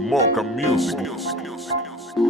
Smoke music. music, music, music.